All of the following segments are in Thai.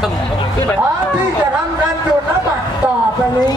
พร้อมที่จะทำการจุดน้ำบัตรต่อไปนี้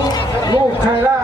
ลูกไคล่า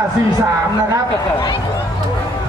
2543 นะครับ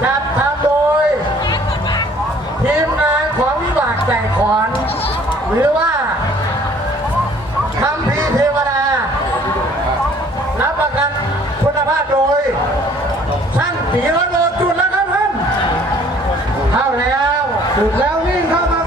จัดทำโดย ทีมงานของวิบากใจขอน หรือว่าคำพีเทวดารับประกันคุณภาพโดยท่านปีระโดจุดแล้วครับท่านเข้าแล้วจุดแล้ววิ่งเข้ามา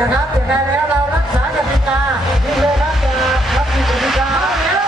นะครับเข้าเลยนะครับยังไงแล้วเรารักษากติกาวิ่งเลยครับจะรับผิดกติกาเข้าแล้ว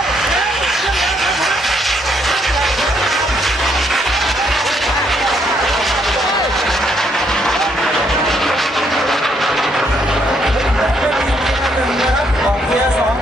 ออกเกียร์สอง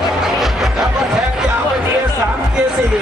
แล้วก็แทงยาวไปเกียร์สามเกียร์สี่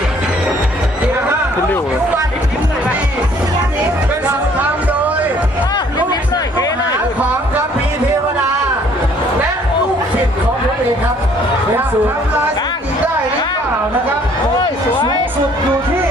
เป็นศูนย์ทำลายสถิติได้หรือเปล่านะครับโอ้ยสวยสูงสุดอยู่ที่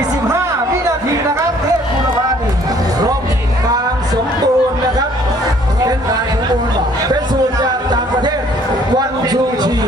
1,045 วินาทีนะครับเทพบุรพานี่รบกลางสมบูรณ์นะครับ เป็นการสมบูรณ์บอกเป็นสูตรจากต่างประเทศวันชูชี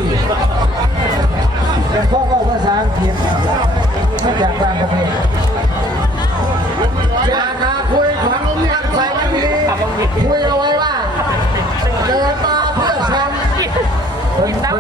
แต่พ่อก็ภาษาอังกฤษมาจากต่างประเทศราคาคุยของลุงยันไฟวันนี้คุยเอาไว้ว่า เกิดมาเพื่อแชมป์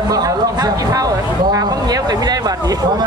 เพิ่นเพิ่นมาเอาล่องเท่ากี่เท่าเหรอามว่าเงี้ยวเกิดไม่ได้บัตรนี้ประม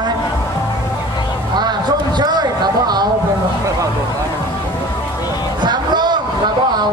อ่าส้มเชยกับพ่อเอาเป็นสามร่องกับพ่อเอา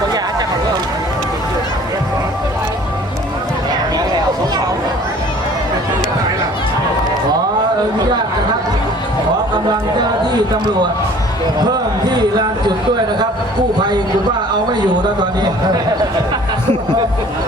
ตัวอย่างจากของเราขออนุญาตนะครับ ขอกำลังเจ้าหน้าที่ตำรวจ เพิ่มที่ลานจุดด้วยนะครับกู้ภัยคุณว่าเอาไม่อยู่แล้วตอนนี้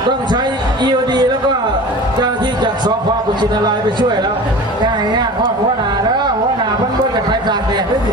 ต้องใช้ EOD แล้วก็เจ้าที่จากสพกุชินารายไปช่วยแล้วง่ายง่ายพ่อหัวหน้าเด้อหัวหน้าเพิ่นเพิ่นจะใครจากแดดได้ดิ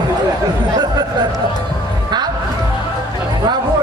ครับเราพู